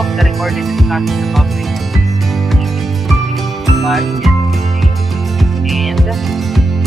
of the recorded discussion above the was yesterday. And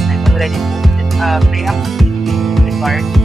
I've already posted a pre-application with regards to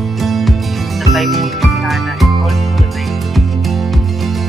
the typhoon Sana and also the typhoon.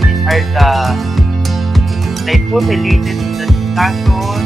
These are the typhoon related to the discussion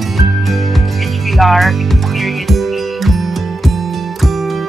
which we are experiencing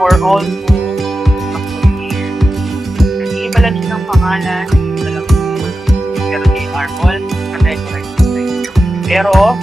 for almost a full year. Nag-iiba lang siya ng pangalan, nag-iiba lang siya. Pero they are all connected. Pero,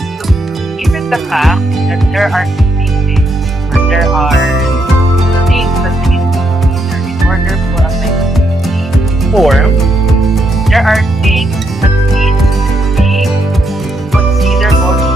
given the fact that there are things or there are things that we need to consider in order for a typhoon to be formed, there are things that need to be considered also.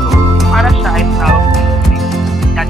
Para siya ay tawag that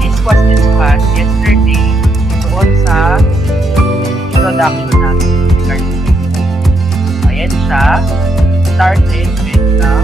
This was discussed yesterday doon sa introduction Siya. Started with the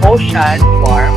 ocean warm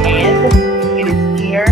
and it is near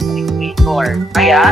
the equator. Kaya,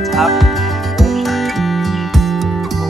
is up ocean. So,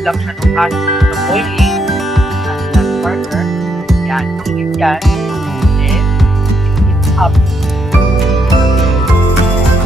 lang siya nung process of boiling na last partner. Yan, init yan. Then, it's up.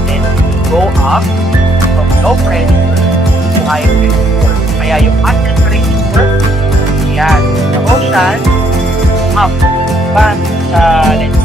Then, go up from low pressure to high pressure. Kaya yung temperature, yan, sa ocean, up. Ba, sa uh,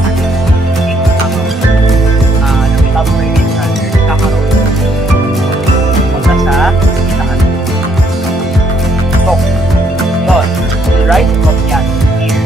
the rise of the atmosphere.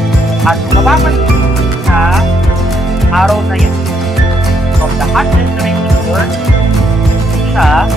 At kung sa araw na yun, from the hot temperature, siya,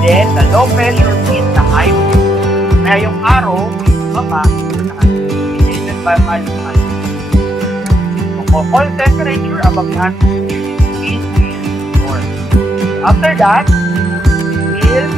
then the low pressure means the high pressure. Kaya yung araw, baba, indicated by malumay. So, for all temperature above the atmosphere is between 3 and 4. After that, will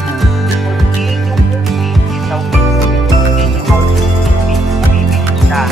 continue moving in the wind. Continue also moving moving siya.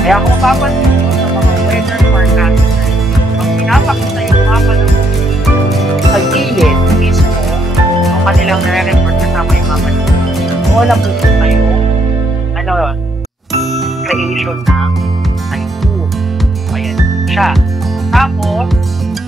Kaya kung mapapansin nyo sa mga weather forecaster, pag pinapakita yung mapa ng sa gilid mismo, ang kanilang nare-report kasama yung mapa ng wala po tayo ano creation ng typhoon. Ayan siya. Tapos,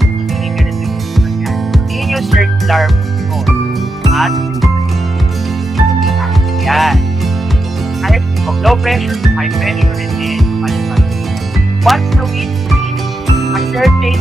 hindi ganito yung kanya. Yun yung circular motion. At, yan. High, from low pressure to high pressure and then. Once the wind reaches a certain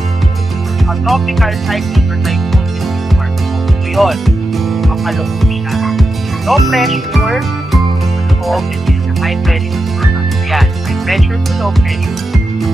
a tropical cyclone or typhoon be formed. So, yun. Makaloob siya. Low pressure, then high pressure. Yan. High pressure to low pressure.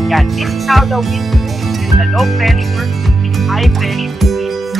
Yan. This is how the wind moves in the low pressure and high pressure winds.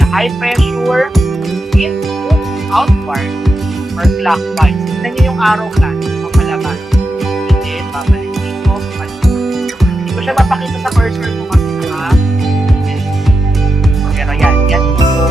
The high pressure wind moves outward or clockwise. Tignan niyo yung arrow plan, papalabas. And then, babalik dito, papalabas. Hindi ko siya mapakita sa cursor ko kasi naka pero yan, yan ito.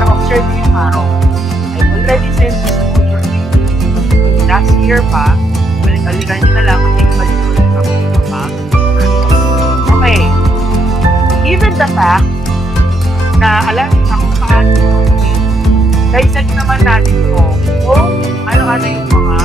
Na-observe ko yung araw. I already sent this. Last year pa, balik-alikan nyo na lang kasi balik ko ako pa. Okay. Given the fact na alam na kung paano dissect naman natin ito kung ano-ano yung mga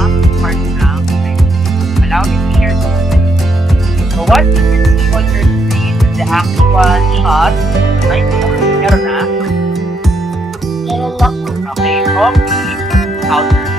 parts ng Allow me to share something. So what you can see on your screen is the actual shot right Meron na? Okay, from the outer space.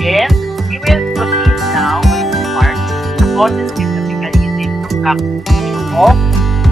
And we will proceed now with the parts na causes and typically is activation of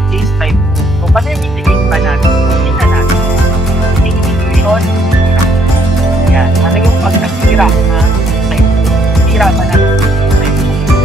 this type. So, paano yung mitigate ba natin? Tingnan natin. Sira. Yan. Ano yung pag nagsira na type? Sira ba natin? Type.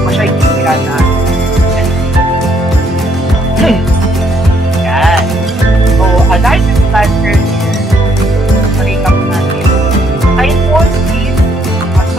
Masya yung sira na Yan. So, as I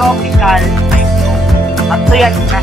tropical cyclone. At so yan, so,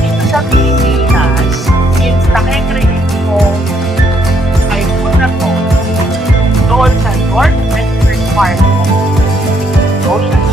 dito sa Pilipinas, since nakikreate ko typhoon na to, doon sa northwestern part of the ocean,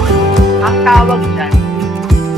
ang tawag dyan,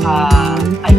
uh, ay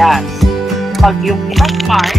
last. Pag yung isang part,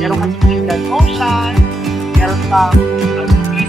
meron kasi Inland Ocean, meron kang ano, Pacific,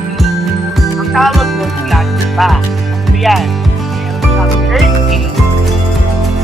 ang tawag doon last ba? So yan, meron siyang earthquake,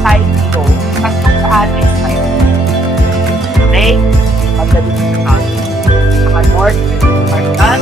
cyclone, tatlong sa atin tayo. Okay? Pagdating sa south, saka north, part yan,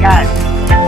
yan. Yan,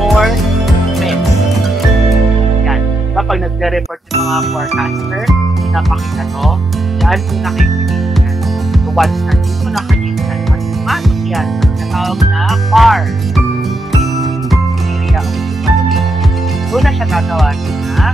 north, west. Yan. Diba pag nagre-report yung mga forecaster, pinapakita to, yan po nakikinig yan. So once na dito nakikinig yan, pag pumasok yan, tinatawag na PAR. Doon na siya tatawagin na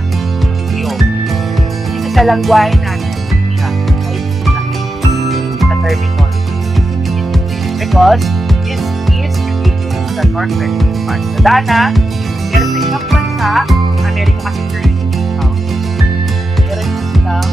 bagyo. Dito sa langwahe natin, siya ay sa terminal. Because it is created the northwestern part. So, Dana, meron sa ibang bansa, Amerika kasi currently meron silang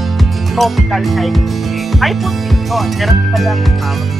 tropical cyclone. Ay, po dito. Meron sila lang tawag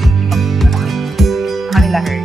sa kanila hurricane.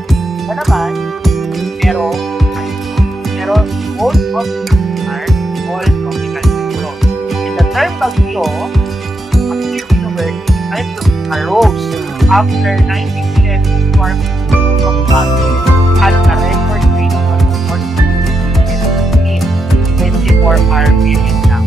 Are all tropical cyclones. In the term bagyo, ang universe type arose after 1911 storm from Baguio at a record rate of 24 hour period lang.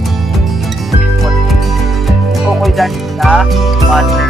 Tukoy dyan sa water.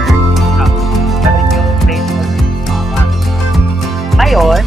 Ngayon,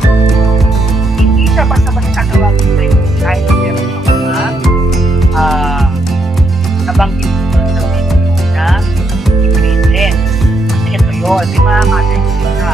hindi siya basta-basta tawagin sa iyo kahit nabanggit ko sa video na ingredients. Kasi ito yun, may mga matters na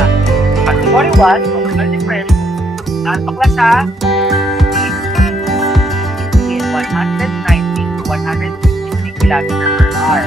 category 1, tropical depression, natukla sa in 190 to 153 km per hour.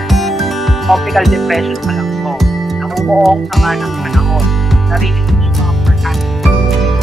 Tropical depression pa lang to. Namumuong sama ng panahon. Narinig niyo yung mga forecast.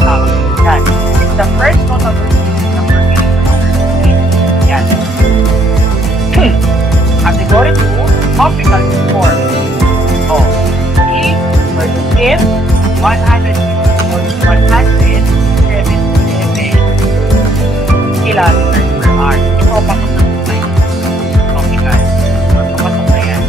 Tawag ko. It's the first notable Category 2, tropical storm. Oh, E the fifth, 100 177 kilometers per hour. Ito pasok ng flight. Tropical. So, pasok na yan.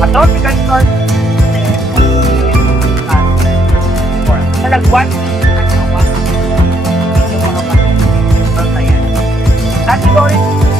A tropical storm sa lagwan Category 2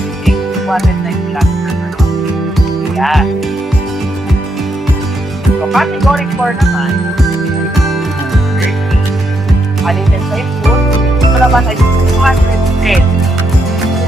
176 to 109 kilometers per hour. Yan. So, category 4 naman, 30. Alin din sa input, naman ay 210.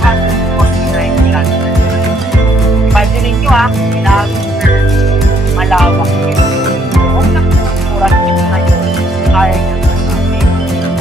249 kilometers per hour. Imagine nyo ah, kilometers, malawak yun. So, kung nakukuran ito na yun, kaya nyo na natin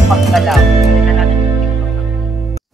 paggalaw. Na natin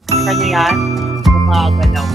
Kita nyo yan, gumagalaw.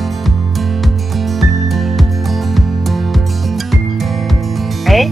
Okay?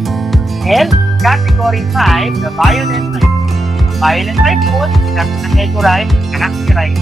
And category 5, the violent typhoon. The violent typhoon is categorized, characterized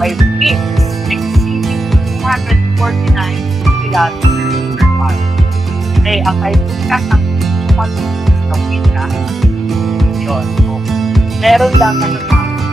by winds exceeding 249 kilometers per hour. Okay, ang kasi ang sumasunod sa wind na yun. So, meron lang na nasasabi.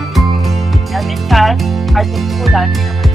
Kaya minsan, kahit yung ulan, hindi naman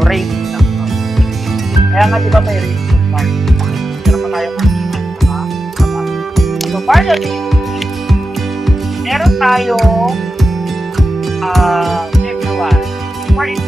So, rain lang to. Kaya nga, di ba may rain to park? Pero pa tayo mga kapag. So, finally, meron tayong uh, February. February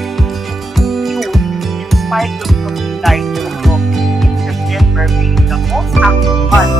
June, in spite of light of in September being the most active month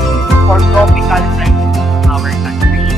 for tropical cyclones in our country.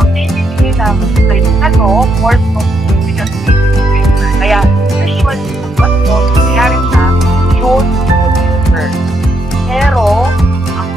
Ang pinipili ng cyclone na to, more because September. Kaya, usually, Pero, ang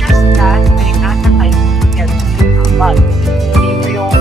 just that ay nasa typhoon every month. Dito yung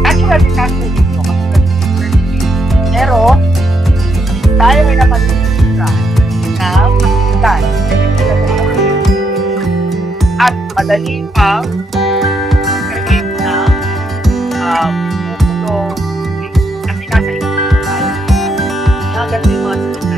natural disaster dito kasi nag-earthquake. Pero, tayo ay napag-iisipan na masukan at madali pang create ng um, pupulo kasi nasa isip tayo. Mga ganun yung mga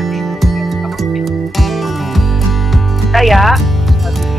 Kaya,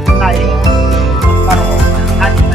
tayo magkaroon ng ating.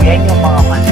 Yan yung mga management.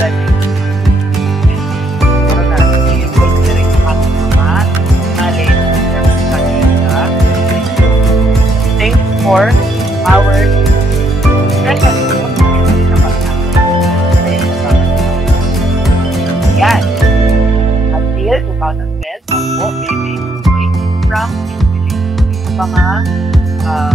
that.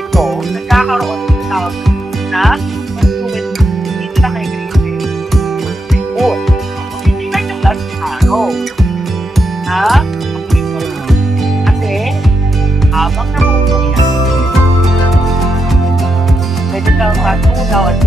Dito, nagkakaroon ng tawag na confluence dito na kay Food. Kung hindi kayo ng last araw, na kasi habang nakukuha yan, pwede kang matunaw at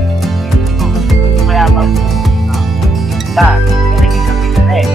kaya mag that, naging na rin.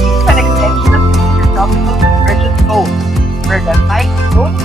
It's an extension of your tropical convergent zone where the cyclone is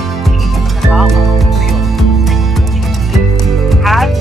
the has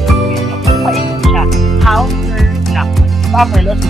paikot siya. Counter-clockwise. Powerless.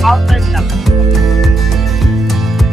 Counter-clockwise.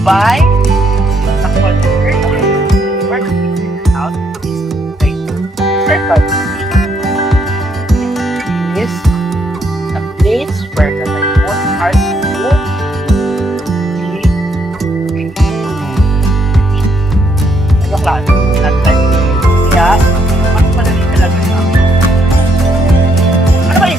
By the convergent where the figure out is circle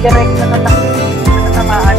direct na na natamaan.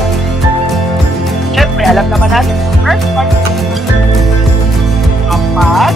Siyempre, alam naman natin, first part, kapag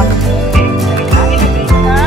ang tubig ay nailagay na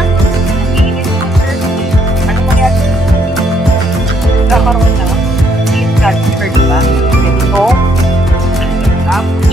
init sa surface, ano mangyari? Nagkakaroon ng heat transfer, di ba? Ganito, tapos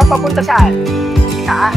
Diba papunta saan? Itaas.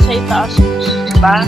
Sa itaas. Diba?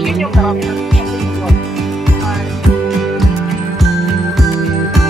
Yun yung naramdaman ko.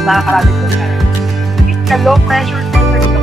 Nakakarating ko siya. It's the low pressure center of the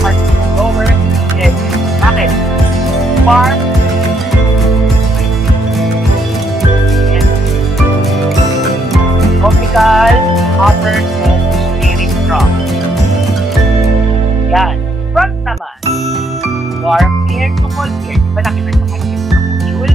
part lower. Yes. Bakit? Warm tropical, upper, and spirit strong. Yan. Front naman. Warm air to cold air. Di ba nakita nyo kayo sa module?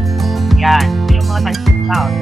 Yan. Ito yung mga types of sound.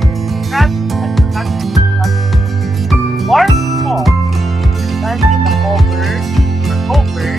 Trans, at trans, trans. Warm smoke. Trans in the cover, or cover,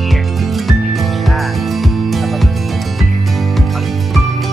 air. Yan. Sa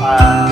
uh,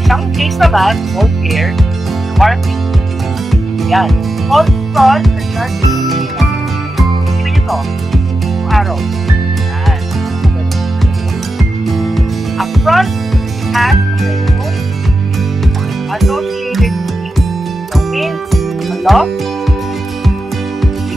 isang case naman, cold air, warming. Yan. Cold front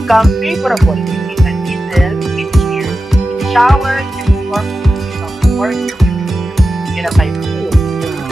become favorable in the middle mid-year. Showers and storms become more in a typhoon.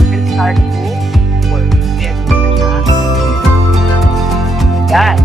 Will start to work. Yes. Yan.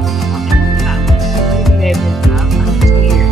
Level na atmosphere.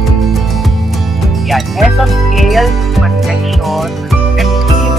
Yan. Mesoscale convection effective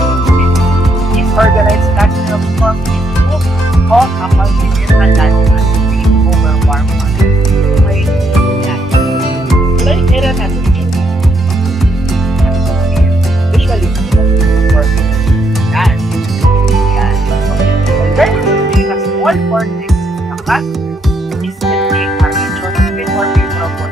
is organized national of storm of a continental landmass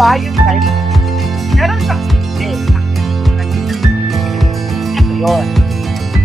ba yung time? Meron kang hindi. Ito yun.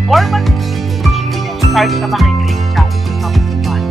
Formal speech, yun yung start na makikinig siya ng human.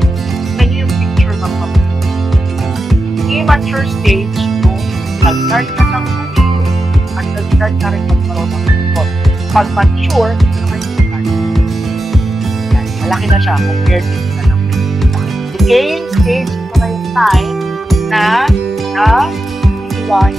Kanya yung picture ng mga Immature stage, no? Nag-start ka ng human. At nag-start na rin magkaroon ng human. Pag mature, naman yung start. Yan, malaki na siya compared to the game stage pa yung time na na bahay.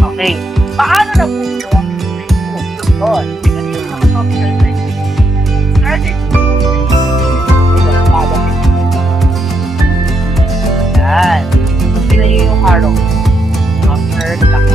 Okay. Paano na po ito? Doon. Kasi yung mga software Kasi Yan. Pinayo yung arrow. After black.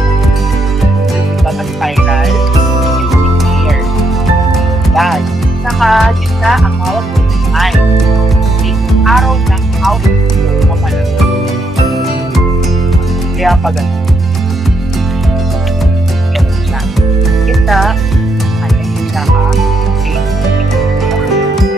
Diba na spiral? Yung clear. Yan. Saka, yun na ang tawag ko ay arrow na out ng kapalan. Kaya pa ganun. Ganun siya. Kita, ayan, kita ha.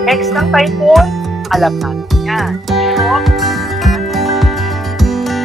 Next ng typhoon, alam natin yan. Look.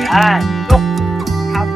Yan. Look. Have.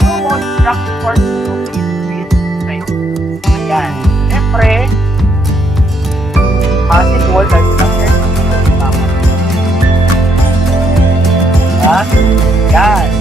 No more structure. God.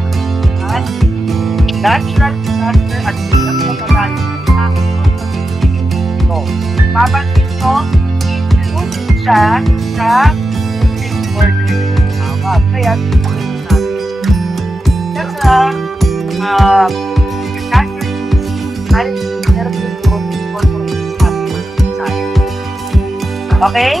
Okay?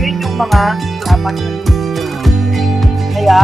Yun yung mga dapat na. Kaya,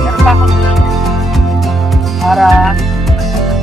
meron pa akong para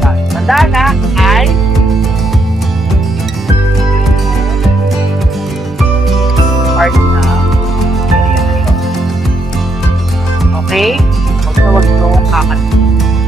tanda na ay part na Okay? Huwag na huwag itong kakalimutan.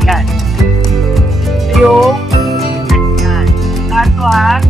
Yan. Yung, yan. Tatwa,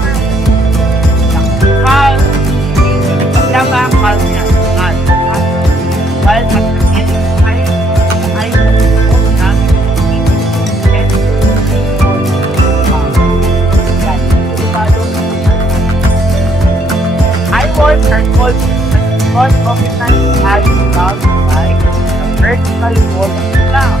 because of the time had found by the vertical wall of the cloud.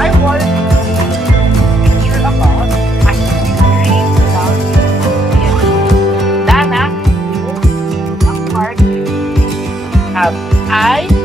I was picture about a green cloud Dana, ang part have I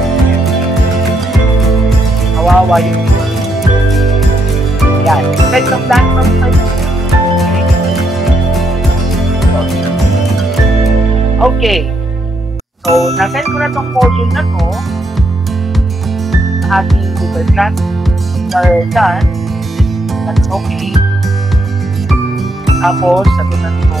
Ko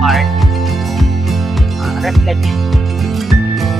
part uh, reflection.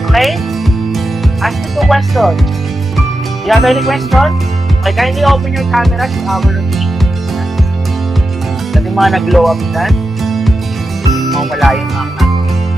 Okay? Ask me two questions. Do you have any questions? Okay, kindly open your camera to our routine. Dati mga nag-glow up dyan. Mawala yung mga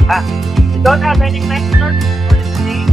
Ah, you don't have any questions for today?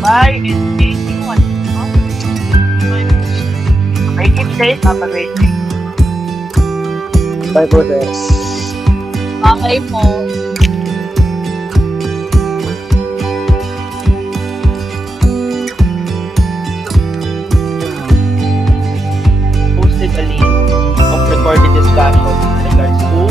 Bye and see you on Okay, keep safe. Have a great day. Bye po, Okay po. posted a link of recorded discussions in regards to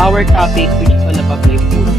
our topic, which is all about food.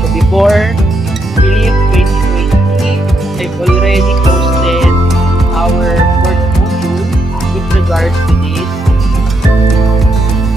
So before we leave 2020, I've already posted our module with regards to this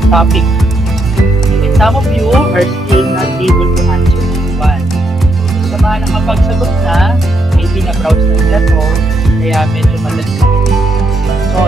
topic. Some of you are still not able to answer this one. So sa mga nakapagsagot na, maybe na-browse na nila to, kaya medyo madali So,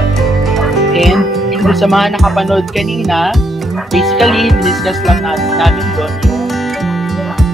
and kung sa mga nakapanood kanina, basically, discuss lang natin, namin doon yung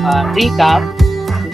uh, recap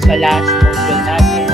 sa last module natin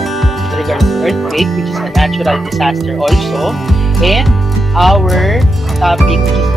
with earthquake, which is a natural disaster also, and our topic is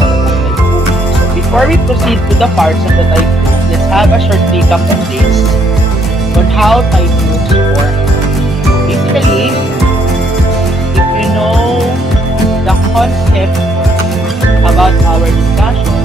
before we proceed to the parts of the typhoon, let's have a short recap on this, on how typhoons work. Basically, if you know the concept about our discussion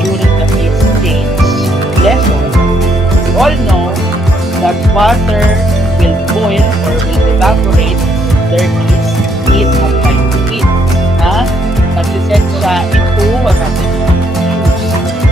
during the phase change lesson, we all know that water will boil or will evaporate there is heat to it na nagsiset siya into what use.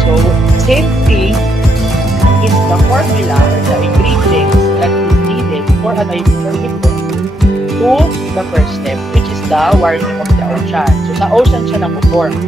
So, thing is the formula or the ingredients that is needed for a typhoon before to the first step, which is the warming of the ocean. So, sa ocean siya na-form.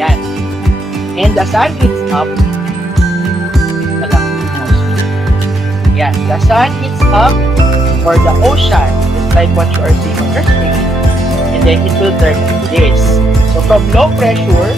Yan. And the sun heats up. Yan. The sun heats up for the ocean, just like what you are seeing on your screen. And then it will turn into this. So, from low pressure,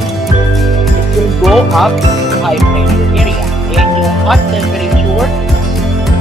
will go up to high pressure area. And yung hot temperature,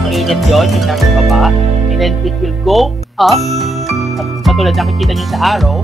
mainit yun, yung nasa baba. And then it will go up, katulad nakikita nyo sa arrow,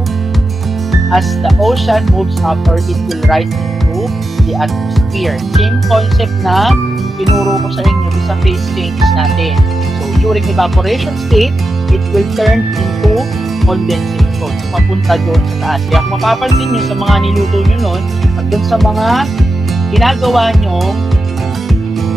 as the ocean moves upward, it will rise into the atmosphere. Same concept na tinuro ko sa inyo sa phase change natin. So, during evaporation state, it will turn into condensation. monsoons papunta doon sa taas. Kaya kung mapapansin nyo sa mga niluto nyo noon, at doon sa mga ginagawa nyo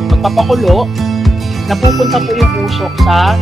magpapakulo, napupunta po yung usok sa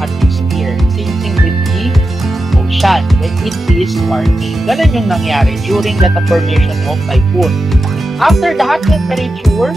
atmosphere. Same thing with the ocean when it is warming. Ganun yung nangyari during the formation of typhoon. After the hot temperature,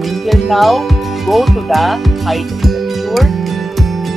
we will now go to the high temperature,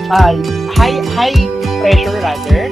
uh, high high pressure rather,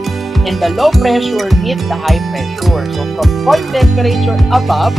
and the low pressure meet the high pressure. So from cold temperature above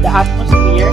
the atmosphere,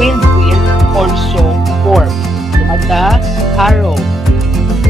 wind will also form. Tumanda arrow.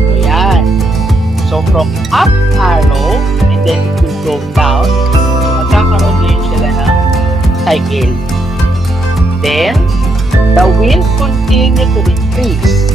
So. So from up arrow, and then it will go down, magkakaroon din sila ng ah, cycle. Then, the wind continue to increase.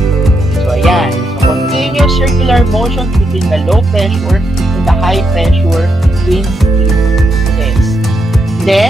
So, ayan. So, continuous circular motion between the low pressure the high pressure wind increases. Then,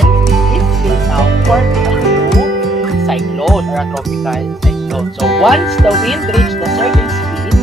it will now form a new cyclone or a tropical cyclone. So, once the wind reaches the certain speed,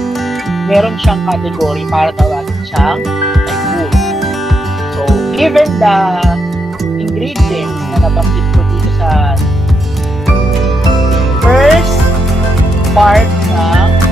meron siyang category para tawagin siyang typhoon. So, given the ingredients na nabanggit ko dito sa first part ng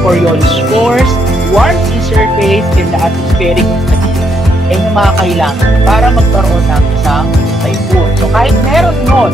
humidity, Coriolis force, warm sea surface, and the atmospheric instability. Yan yung mga kailangan para magkaroon ng isang typhoon. So kahit meron nun,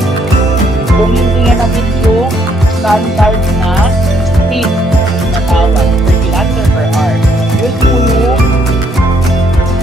kung hindi nga natin yung standard na speed na tawag per kilometer per hour, yun po yung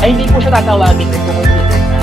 ay hindi po siya tatawagin or consider na.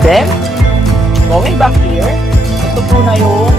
Then, going back here, ito po na yung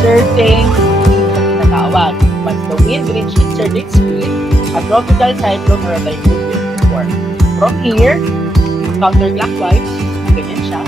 certain na tinatawag. Once the wind reaches certain speed, a tropical cyclone or a typhoon will form. From here, counterclockwise, ganyan siya.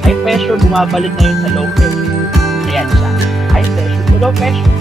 High pressure, bumabalik na yun sa low pressure. Ayan siya. High pressure to low pressure.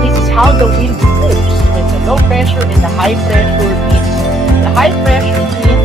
This is how the wind moves when the low pressure and the high pressure meet. The high pressure wind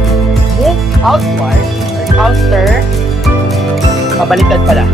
moves outward or counter pabaliktad pala.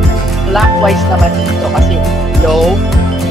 Clockwise naman dito kasi low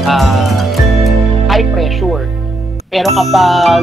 uh, high pressure. Pero kapag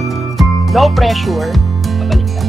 low pressure, pabaliktad.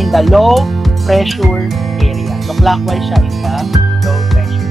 In the low pressure area. So clockwise siya in the low pressure.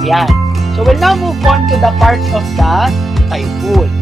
Ayan. So we'll now move on to the parts of the typhoon.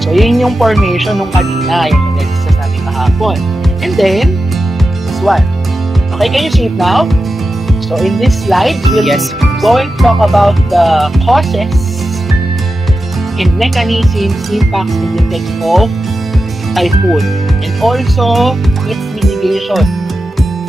So yun yung formation nung kanina, yung analysis natin kahapon. And then, this one. Okay, can you see it now? So in this slide, we'll Yes. Going to talk about the causes and mechanisms, impacts, and effects of typhoon. And also, its mitigation.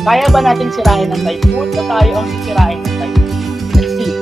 Kaya ba natin sirain ng typhoon o tayo ang sisirain ng typhoon? Let's see.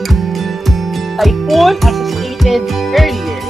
Typhoon, as stated earlier,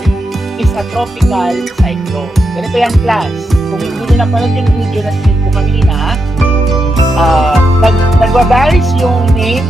is a tropical cyclone. Ganito yung class. Kung hindi nyo napanood yung video na sinend ko kanina, uh, nag nagbabaris yung name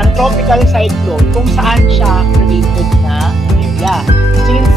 ng tropical cyclone kung saan siya related na area. Since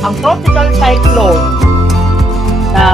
ang tropical cyclone na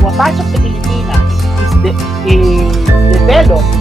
pumapasok sa Pilipinas is, de- is developed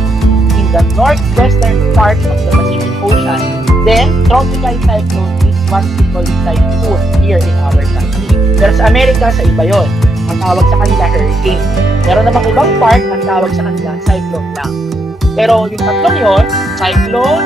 in the northwestern part of the Pacific Ocean, then tropical cyclone is what we call typhoon here in our country. Pero sa Amerika, sa iba yon. Ang tawag sa kanila hurricane. Meron namang ibang part, ang tawag sa kanila cyclone lang. Pero yung tatlong yon, cyclone,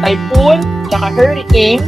typhoon, tsaka hurricane,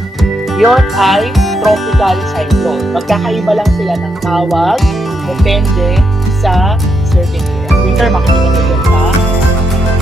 yon ay tropical cyclone. Magkakaiba lang sila ng tawag, depende sa certain area. Winter, makikita mo dyan sa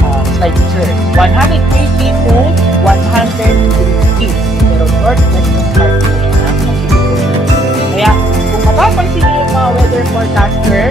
uh, slide sir. 180 to 150 east. Pero siya ng Pacific Ocean. Kaya, kung mapapansin niyo yung mga weather forecaster,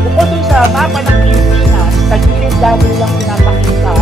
bukod dun sa mapa ng Pilipinas, sa gilid lagi lang pinapakita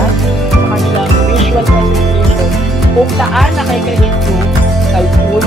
sa kanilang visual presentation kung saan nakikreate yung typhoon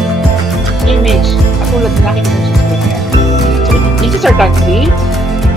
image katulad na nakikita sa yan. So, this is our country,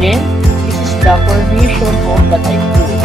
and this is the formation of the typhoon.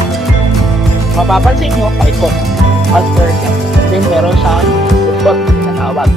Mapapansin nyo, paikot. Lang. Then, meron siyang tukot na tawag.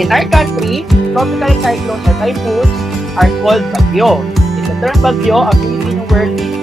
In our country, tropical cyclones or typhoons are called bagyo. In the term bagyo, a Filipino word meaning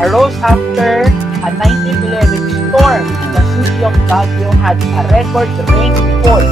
arose after a 1911 storm the city of Baguio had a record rainfall,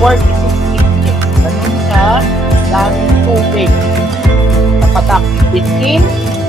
46 inches. Ganun siya, daming tubig. Napatak within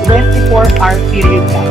24-hour period lang.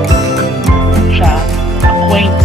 Siya, acquaint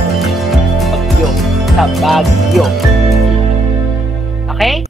Bagyo sa Baguio. Okay?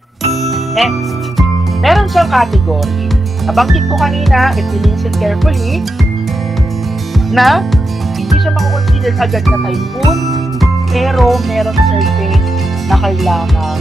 Next. Meron siyang category. Nabanggit ko kanina, if you listen carefully, na hindi siya makukonsider agad na typhoon, pero meron certain na kailangan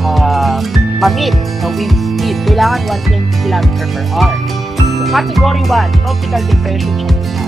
uh, ma-meet na wind speed. Kailangan 120 km per hour. So, category 1, tropical depression siya muna.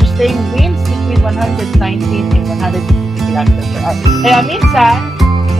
Sustained winds between 119 and 150 km per hour. Kaya minsan,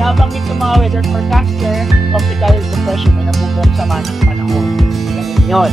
nabanggit ng mga weather forecaster, tropical depression may nabubuong sama ng panahon. Ganun yun.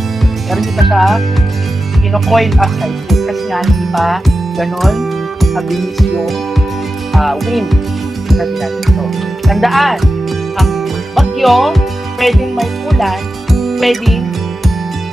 Pero pa siya kinocoin as typhoon kasi nga hindi pa ganun kabilis yung uh, wind na dito. Tandaan, ang bagyo, pwedeng may ulan, pwedeng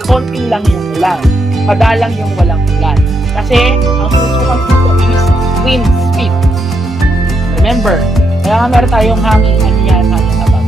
konting lang yung ulan. Madalang yung walang ulan. Kasi, ang susukan dito is wind speed. Remember, kaya nga meron tayong hangin, ano yan, hangin abag.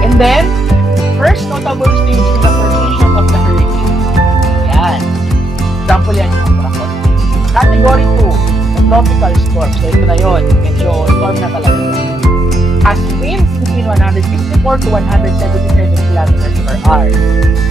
And then, first notable stage in Example yan yung Prakot. Category 2, the tropical storm. So, ito na yun. Medyo storm na talaga. Has winds between 154 to 177 km per hour.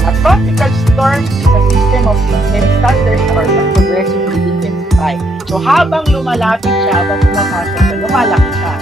A tropical storm is a system of condensed thunders or progressively intensify. So, habang lumalapit siya, habang pumapasok siya, lumalaki siya.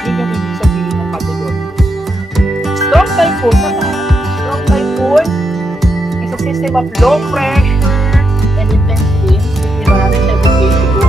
Yun yung ibig sabihin ng category. Strong typhoon naman, strong typhoon is a system of low pressure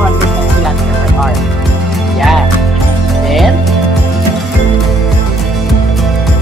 178 to 210 km per hour. Yan. Then,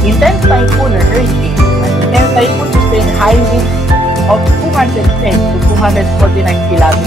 intense typhoon or hurricane. An intense typhoon sustain high winds of 210 to 249 km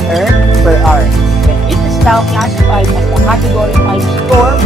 per hour. And it is now classified as a category 5 storm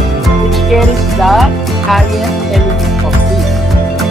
which carries the highest element of wind.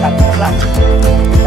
That's the class.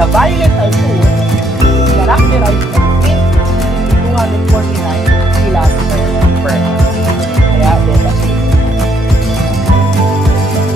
The violent typhoon is characterized by winds between 249 km per hour. Kaya, devastating.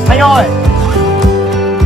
Ngayon,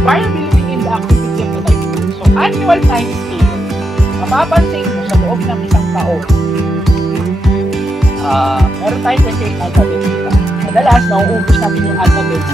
variability in the activity of the typhoon. So, annual time scale, mapapansin mo sa loob ng isang taon, ah, meron tayong 28 alphabets dito. Madalas, nauubos natin yung alphabets,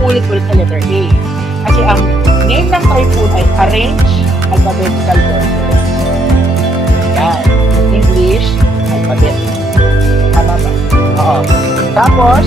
uulit-ulit sa letter A. Kasi ang name ng typhoon ay arrange alphabetical order. Yan. English, alphabet. Tama ba? Oo. Tapos,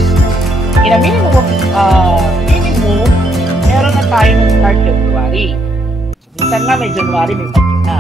in a minimum uh, minimum, meron na tayo ng start February. Minsan nga may January, may bagyo na.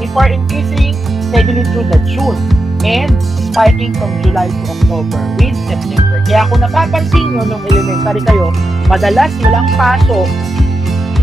Before increasing steadily through the June and spiking from July to October with September. Kaya kung napapansin nyo nung elementary kayo, madalas walang pasok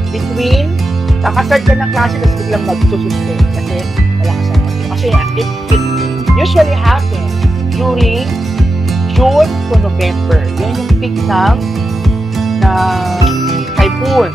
between kakastart ka ng klase tapos biglang magsusustain kasi malakas ang bagyo. Kasi it, it usually happens during June to November. Yan yung peak ng na typhoon.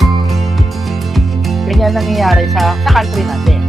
Ganyan nangyayari sa, sa country natin.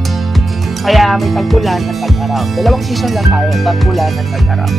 Kaya may tag-ulan at tag-araw. Dalawang season lang tayo, tag-ulan at tag-araw.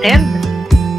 And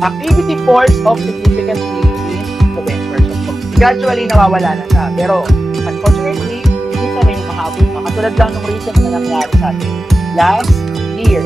activity force of significantly in November. So, gradually nawawala na siya. Pero, unfortunately, minsan may mahabol pa. Katulad lang ng recent na nangyari sa atin. Last year,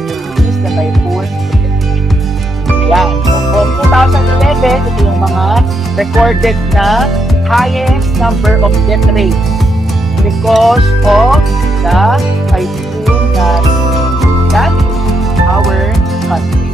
the typhoon Ayan. So, from 2011, ito yung mga recorded na highest number of death rates because of the typhoon that damaged our country.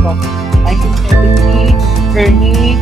From 1970, Ernie,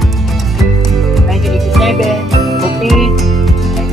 1987, Kopi,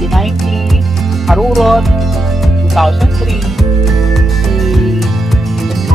1990, Harurot, 2003, si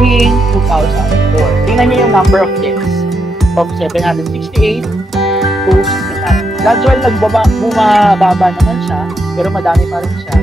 Spring, 2004. Tingnan niyo yung number of deaths from 768 to 69. Gradual nagbaba, bumababa naman siya, pero madami pa rin siya.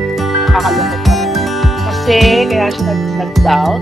Nakakalungkot pa rin. Kasi, kaya siya nag, nag-down,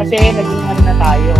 kasi naging ano na tayo,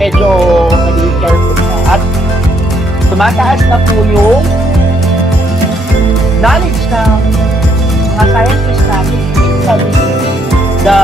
medyo naging careful na. At tumataas na po yung knowledge ng mga scientists natin especially the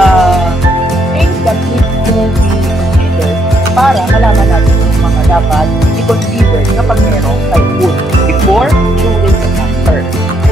to be considered para malaman natin yung mga dapat i-consider kapag merong typhoon before, during, and after.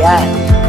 Ayan.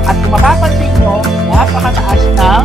At kung mapapansin nyo, napakataas ng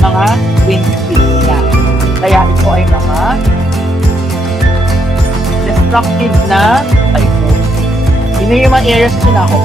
mga wind speed nila. Kaya ito ay mga destructive na typhoon. Yun yung mga areas na sinakop.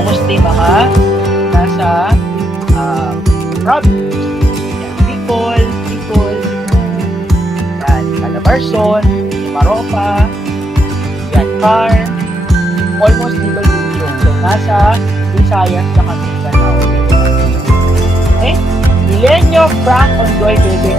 Mostly mga nasa uh, province. Calabarzon, Maropa, yan, Car, almost Bicol region. So, nasa Visayas na kami Mindanao. Okay? Milenyo, Frank, Ongoy, Bebe,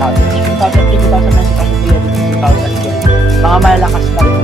ang 2003, 2009, 2010. Mga malalakas pa rin.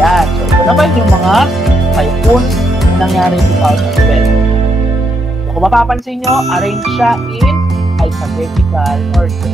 Yan. So, ito naman yung mga typhoons na nangyari 2012. So, kung mapapansin nyo, arrange siya in alphabetical order.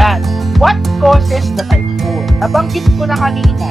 Yan. What causes the typhoon? Nabanggit ko na kanina,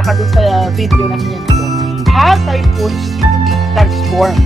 saka dun sa video na ko, how typhoons transform.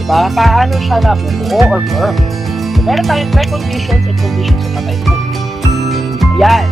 Diba? Paano siya nabubuo or form? So, meron tayong preconditions and conditions of a typhoon. Yan.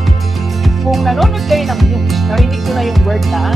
Kung nanonood kayo ng news, narinig ko na yung word na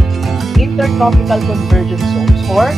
intertropical convergence zones or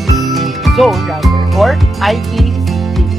zone rather or ITC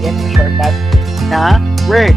yan ang shortcut na word.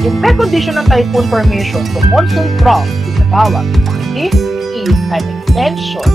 Yung precondition ng typhoon formation to monsoon trough is tawag. This is an extension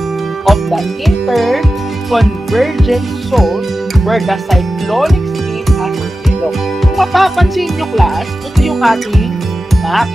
of the interconvergence zone where the cyclonic stream has developed. Kung mapapansin nyo class, ito yung ating map.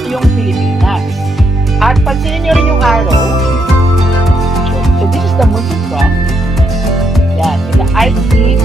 Ito yung Pilipinas. At pansinin nyo rin yung arrow. So, so this is the monsoon trough. Yan, in the IT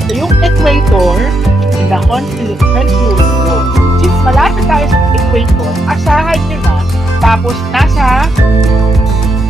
Ito yung equator the confluence zone. Since malapit tayo sa equator, asahan nyo na, tapos nasa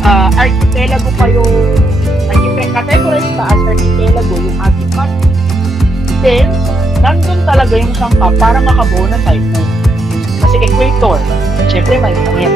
uh, archipelago pa yung categories pa as archipelago yung ating country. Then, nandun talaga yung sangka para makabuo na typhoon. Kasi equator, syempre may init.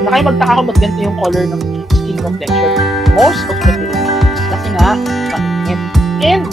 Na kayo magtaka kung ba't ganito yung color ng skin complexion. Most of the Philippines. Kasi nga, mainit. And,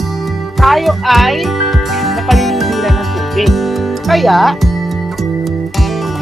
tayo ay ng tubig. Kaya,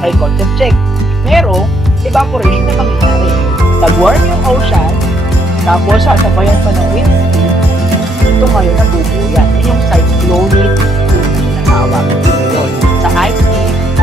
okay, concept check. Merong evaporation na mangyayari. Nag-warm yung ocean, tapos sasabayan pa ng wind speed, ito ngayon nabubuo yan. Yung cyclonic tubig na tawag. Yun. Sa IPCC.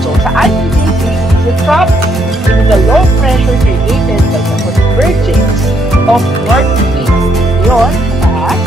So, sa IPCC, the trough in the low pressure created by the convergence of northeast. Yun, taas,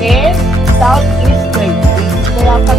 and southeast trade winds. Kaya pa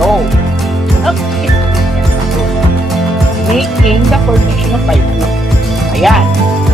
arrow. So, making the formation of typhoon. Ayan.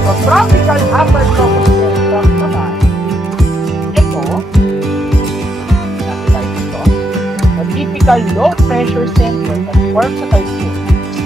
So, tropical upper troposphere trough naman, ito, dito, a typical low pressure center that forms a typhoon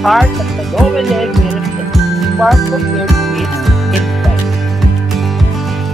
starts at the lower level and spark of air winds in flight.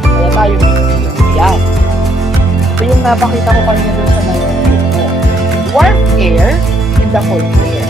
Kaya tayo may Ayan. Ito yung napakita ko kanina doon sa. Warm air and the cold air.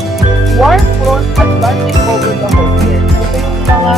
Warm front advancing over the cold air. Ito yung mga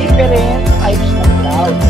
different types ng clouds.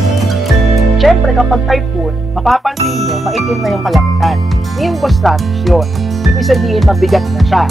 Siyempre, kapag typhoon, mapapansin nyo, maitim na yung kalangitan. Nimbus status yun. Ibig sabihin, mabigat na siya.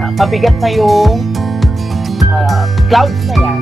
Uh, mabigat na yung uh, clouds na yan,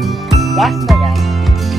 gas na yan,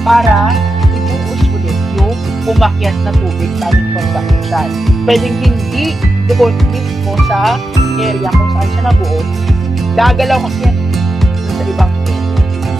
para ibuus ulit yung umakyat na tubig galing from the ocean. Pwedeng hindi doon mismo sa area kung saan siya nabuo, gagalaw kasi yan sa ibang area.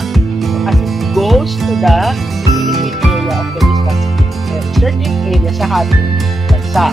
As it goes to the Philippine area of the Wisconsin, uh, certain area sa ating bansa,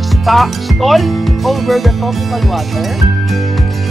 sta- stall over the tropical water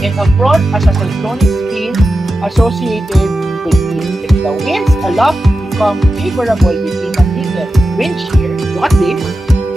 and abroad as a cyclonic stream associated with it. If the winds aloft become favorable between the wind shear, look at this,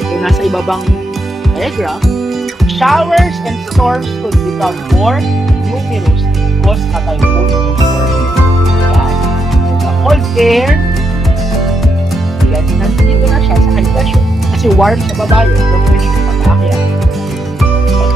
yung nasa ibabang diagram, showers and storms could become more numerous because a typhoon forming. Yan. Sa cold air, yan, nandito na siya sa high pressure. Kasi warm sa baba yun, low pressure pag-aakyat.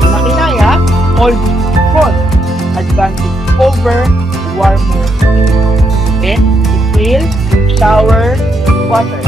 Pag makinaya, cold front advancing over warmer air. And it will shower water.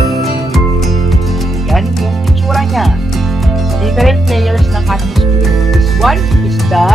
Yan yung itsura niya. Different layers ng. This one is the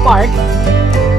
part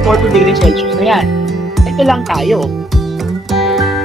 42 degrees Celsius na yan. Ito lang tayo.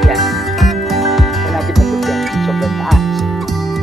Yan. Wala natin na yan. Sobrang taas.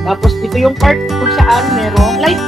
Tapos ito yung part kung saan merong light.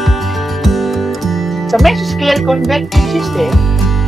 Sa mesoscale convective system,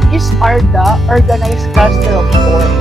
these are the organized cluster of forms.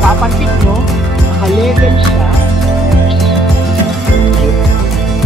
Mapapansin nyo, naka-level siya.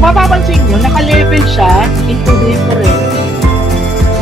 Mapapansin nyo, naka-level siya into different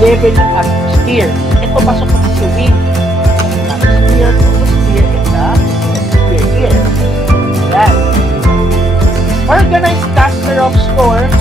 level ng atmosphere. Ito pasok na sa wing. Atmosphere, troposphere, and atmosphere here. Yan. Organized cluster of storms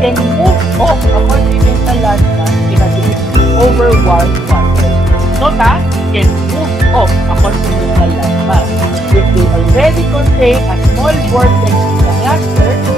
can move off a continental landmass in a over warm waters. Nota, can move off a continental landmass. If they already contain a small vortex in the cluster,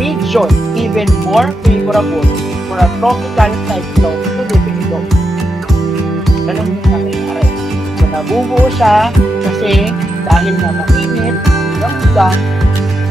region even more favorable for a tropical cyclone to develop. Ganun yung nangyayari. So, nabubuo siya kasi dahil na mainit, hanggang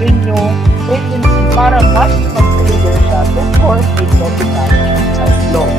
yun yung tendency para mas mag-trigger siya to form a tropical cyclone.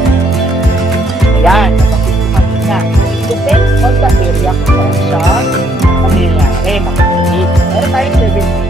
Ayan, napakituhan niya. It depends on the area kung saan siya nangyayari, makikinig. Meron tayong 7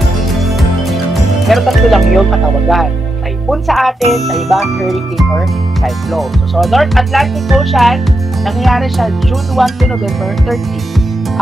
Pero tatlo lang yung katawagan. Typhoon sa atin, sa iba, hurricane or cyclone. So, so North Atlantic Ocean, nangyayari siya June 1 to November 30.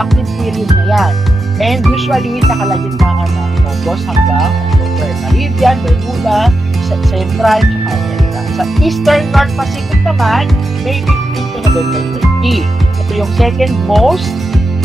Active period na yan. And usually, sa kalagitnaan ng August hanggang October. Caribbean, Bermuda, Central, tsaka America. Sa Eastern North Pacific naman, May 15 to November 30. Ito yung second most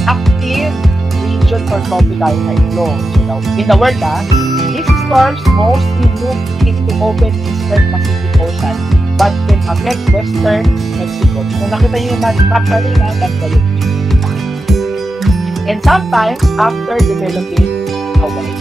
active region for tropical cyclone. So in the world, ah, these storms mostly move into open Eastern Pacific Ocean but can affect Western Mexico. Kung nakita niyo yung map kanina, yun. And sometimes, after developing Hawaii.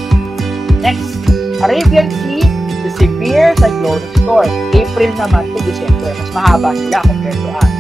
Next, Arabian Sea, the severe cyclonic storm. April naman to December. Mas mahaba sila compared to us.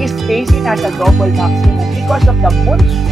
Is facing at a global maximum because of the monsoon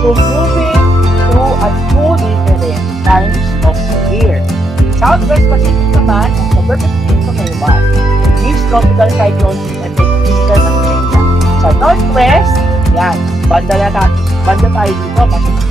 to moving through at two different times year. Southwest Pacific naman, the perfect to know what. These tropical cyclones affect eastern America. Sa Northwest, yan, banda na tayo, banda tayo dito, Pacific.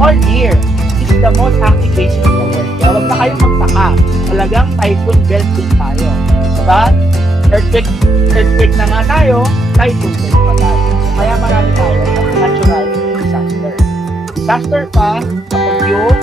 All year, is the most active basin in the world. Kaya huwag na kayong magtaka. Talagang typhoon belt din tayo. Diba? Earthquake, earthquake na nga tayo, typhoon belt pa tayo. Kaya marami tayo natural disaster. Disaster pa kapag yung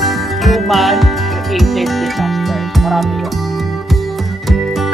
human-created disasters. Marami yun.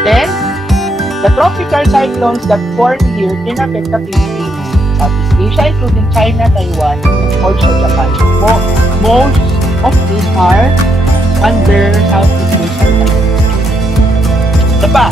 Then, the tropical cyclones that form here can affect the Philippines, Southeast Asia, including China, Taiwan, and also Japan. Mo most of these are under Southeast pa,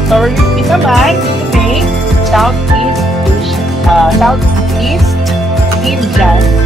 after Philippines naman, may Southeast Asia, uh, Southeast Indian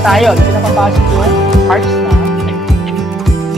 na tayo. Ito na papasok yung parts na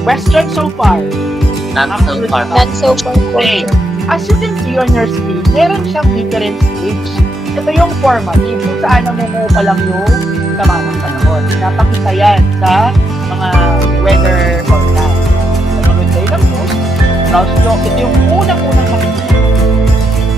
Question so far. Not so far. Not so far. Okay. As you can see on your screen, meron siyang different stage. Ito yung formative kung saan namumuo pa lang yung sama ng panahon. Napakita yan sa mga weather forecast. Nanonood kayo ng news, browse nyo. Ito yung unang-unang makikita.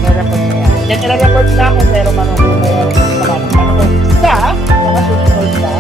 May report na yan. Then, i-report na kung meron man namumuo sama ng panahon sa mga susunod na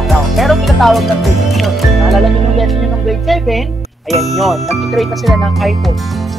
araw. Pero pinatawag ng prediction. Naalala nyo yung lesson nyo ng grade 7, ayan yun. Nag-create na sila ng hypothesis.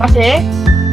Kasi,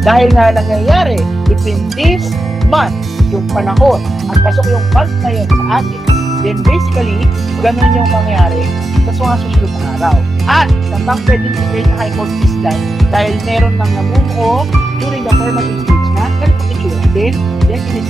dahil nga nangyayari between this month, yung panahon, at pasok yung month na yun sa atin, then basically, ganun yung mangyari sa mga susunod na araw. At, isa pang pwedeng i-create na hypothesis dyan, dahil meron nang namumuo during the formative stage na ganito ang itsura. Then, definitely,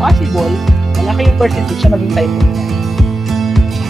possible, malaki yung percentage na maging typhoon na.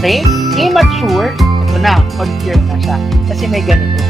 Okay? Immature, ito na, confirmed na siya. Kasi may ganito.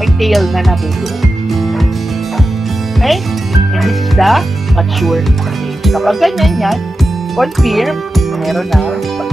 May tail na nabubuo. Okay? And this is the mature stage. Kapag ganyan yan, confirm, meron na pag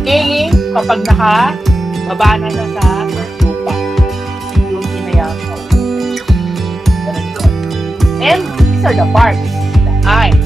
decaying kapag naka baba na siya sa lupa. Yung inayang Ganun yun. And these are the parts. The eye.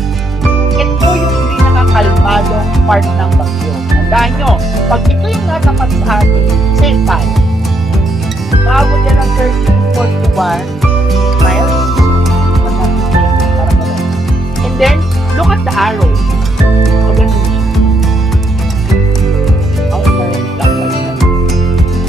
Ito part ng bagyo. Tandaan nyo, pag ito yung natapat sa atin, same time. Maabot yan ng 1341 miles. And then, look at the arrow. So, ganun siya. Outer, na.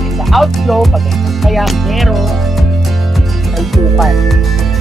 And the outflow, pag ganun. Kaya meron kalpukan.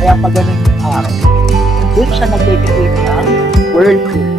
Kaya pag ganun yung araw. Doon siya nag-create ng whirlpool. And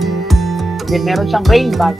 then meron siyang rain bag.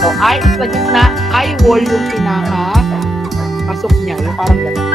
So, I sa gitna, eye wall yung pinaka pasok niya, yung parang gano'n.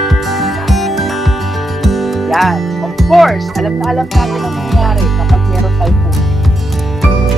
Yan. Of course, alam na alam natin ang mangyayari kapag meron typhoon.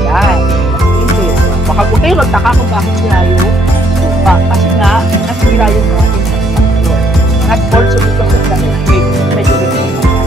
Yan. Hindi. Baka kung kayo magtaka kung bakit sira yung lupa. Kasi nga, nasira yung mga infrastructure. Not also because of the earthquake. Medyo rin yung mga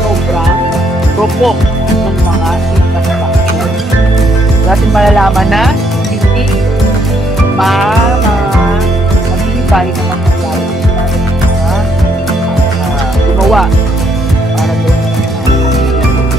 sobrang propok ng mga. Natin malalaman na hindi ma ma matibay na sila ng mga uh, gumawa para doon sa mga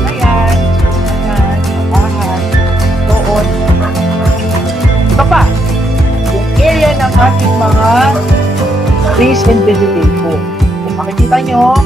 na yan, yan, bahay, doon. Ito pa, yung area ng ating mga trees and vegetation. Kung makikita nyo,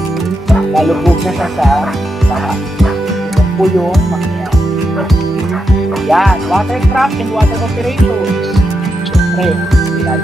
lalubog na siya sa baha. Po yung mangyayari. Yan, watercraft and water operations. Siyempre.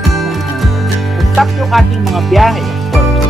Stop yung ating mga biyahe, of course.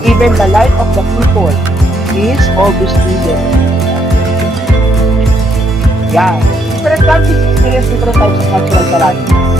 Even the life of the people is obviously devastated. Yan. Different countries experience different types of natural calamities.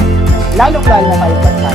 Lalong-lalo na sa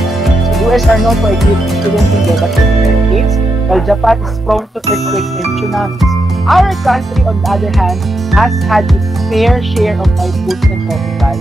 So, US are known for experiencing devastating earthquakes, while Japan is prone to earthquakes and tsunamis. Our country, on the other hand, has had its fair share of typhoons and tropical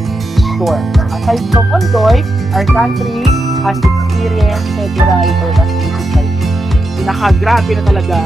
storms. Aside from Ondoy, our country has experienced several devastating typhoons. Pinakagrabe na talaga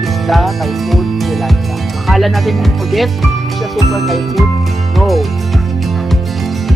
is the typhoon Yolanda. Akala natin yung Odette, siya super typhoon. No.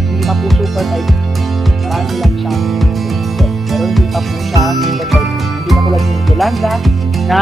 Hindi pa po super typhoon. Marami lang siya. Pero hindi pa po siya super typhoon. Hindi na tulad yung Yolanda na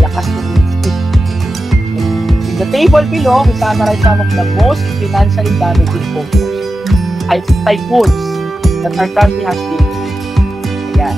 malakas. In the table below, we summarize some of the most financially damaging focus. Typhoons that our country has been. Ayan.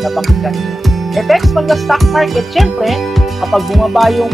Napakinggan nyo. Effects from the stock market, syempre, kapag bumaba yung,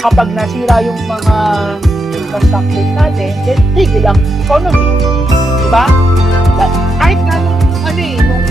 kapag nasira yung mga infrastructure natin, then tigil ang economy. Diba? Kahit nga nung, ano eh, nung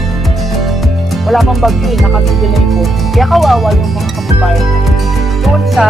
wala pang bagyo eh, nakatigil na yung Kaya kawawa yung mga kababayan natin. Doon sa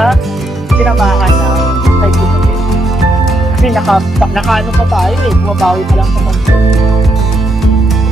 tinamaan na din. Kasi naka, naka ano pa tayo eh, bumabawi pa lang sa control.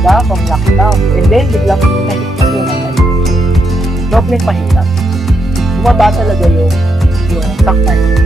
Diba? Pang lockdown. And then, biglang nahit yung typhoon doble mahirap. Bumaba talaga yung, yung stock market.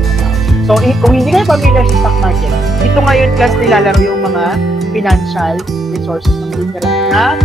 So, kung hindi kayo familiar sa stock market, ito ngayon class nilalaro yung mga financial resources ng different na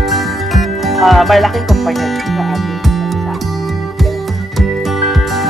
uh, malaking kumpanya sa ating bansa.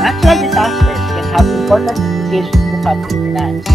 Natural disasters can have important implications to public finance.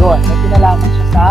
Yun, may pinalaman siya sa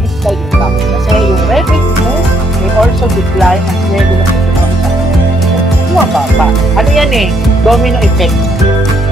fiscal income. Kasi yung revenue may also decline as level of economic activity bumababa. Ano yan eh? Domino effect.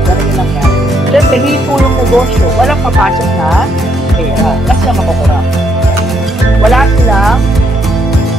Ganun yung nangyari. Siyempre, hito yung negosyo. Walang papasok na pera. Wala silang makukurang. Wala silang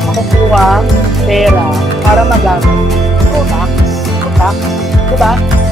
makukuhang pera para magamit. Pro tax. Pro tax. Diba?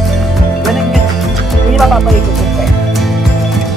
Hindi mapapalikot yung pera.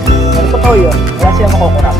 Pero totoo yun. Wala silang makukurang.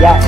Yan.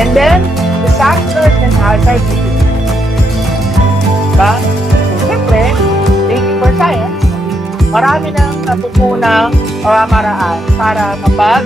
And then, disasters and hazards Diba? So, siyempre, thank you for science. Marami nang natutunang pamamaraan para mapag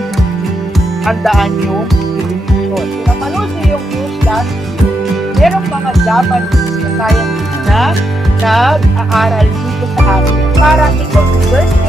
handaan yung education. Kung napanood niyo yung news last merong mga Japanese na scientists na nag-aaral dito sa atin para i-convert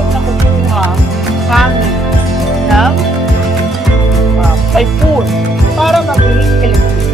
hangin ng uh, typhoon para maging electric.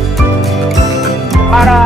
Para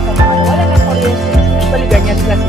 sa mga wala ng kuryente, usually ganyan kasi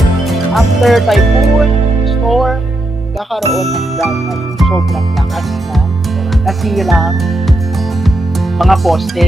after typhoon, storm, kakaroon ng brownout. Sobrang lakas na nasirang mga poste.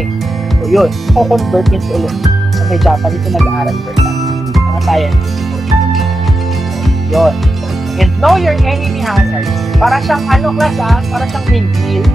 So yun, ko-convert yun sa ulit. So may Japanese na nag-aaral for that. Mga science. Yun. And know your enemy hazards. Para siyang ano class ah, para siyang windmill.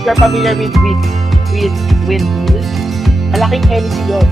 If you're familiar with with with windmill, malaking hélice yun.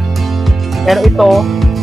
Pero ito,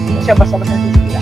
hindi siya basta-basta sisira.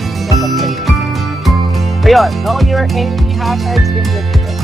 So yun, know your enemy hazards in your defense.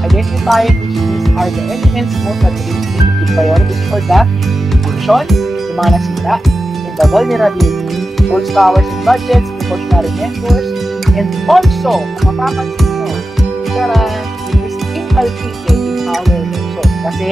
Identify which these are the elements most at risk to priorities for the function, yung mga nasira, and the vulnerability, tools, powers, and budgets, precautionary measures, and also, mapapansin nyo, tara, it is inculcated in our lesson. Kasi,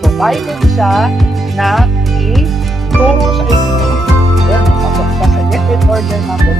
provided siya na ituro sa inyo. Yan, pasok sa Deputy Order number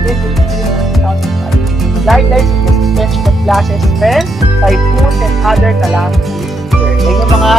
2005 guidelines in the suspension of classes when typhoons and other calamities. Yan yung mga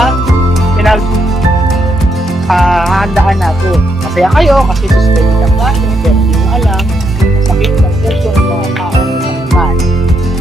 pinag ah, handaan natin. Masaya kayo kasi suspended ang klase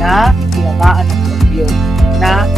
na tinamaan ng bagyo na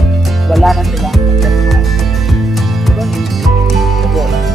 wala na silang pagkakuhan.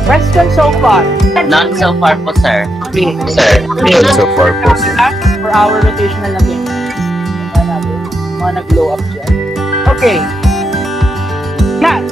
Question so far. None so far po, sir. Okay. Sir. So far po, sir. For our rotational na game. Mga nag-blow up dyan. Okay. Class.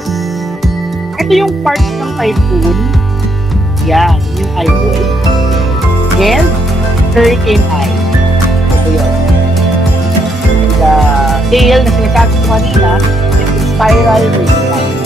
Ito yung parts ng typhoon. Yan. Yung wall. And hurricane eye. Ito yun. The tail na sinasabi ko kanina is the spiral ring line.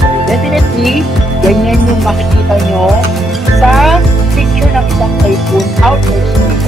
So, definitely, ganyan yung makikita nyo sa picture ng isang typhoon outer space.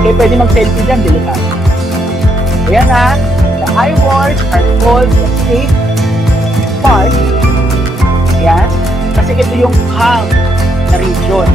Okay, pwede mag-selfie dyan, delikado. Ayan na, the eye walls are called the safe part. Ayan, kasi ito yung calm na region.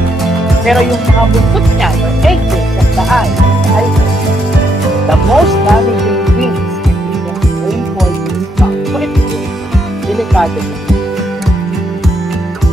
Pero yung mga buntot niya, or edges of the eye, the most damaging things can even rainfall is ito yun, delikado yun.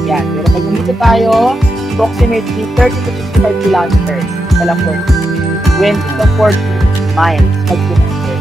Yan, pero pag nandito tayo, approximately 30 to 65 kilometers sa Lamport. 20 to 40 miles pag kilometer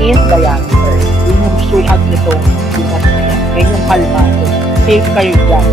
in diameter. Yun yung sukat nito sukat na yan. Yung kalmado. Safe kayo dyan.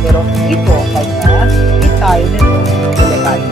Pero dito, pag na hit tayo nito, delikado.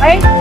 Okay?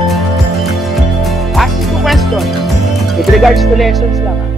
Questions. With regards to lessons lang ah.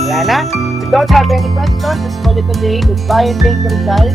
Wala na? If you don't have any questions, let's call it a day. Goodbye and thank you, Rizal.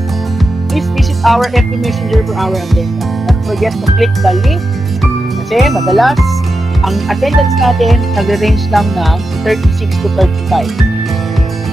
Please visit our FB Messenger for our attendance. Don't forget to click the link kasi madalas ang attendance natin nagre-range lang ng 36 to 35.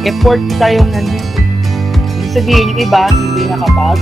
E 40 tayong nandito. Ibig sabihin yung iba, hindi nakapag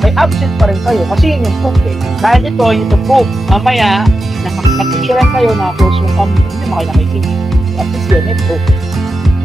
may absent pa rin kayo kasi yun yung proof eh. Dahil ito, yun yung proof. Mamaya, nakapag-picturean kayo, naka-close yung cam, hindi mo kayo nakikinig. At least yun, may proof.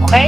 Okay?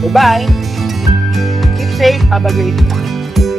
Goodbye. Keep safe. Have a great day.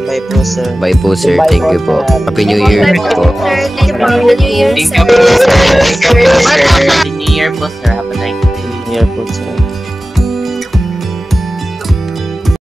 Bye po, sir. Bye po, sir. Goodbye Thank you po. sir. Happy New Year Bye po. po, sir. Thank you po. Happy New Year, Thank sir. you po, sir. Happy New Year po, sir. Have a nice day. Here po, sir.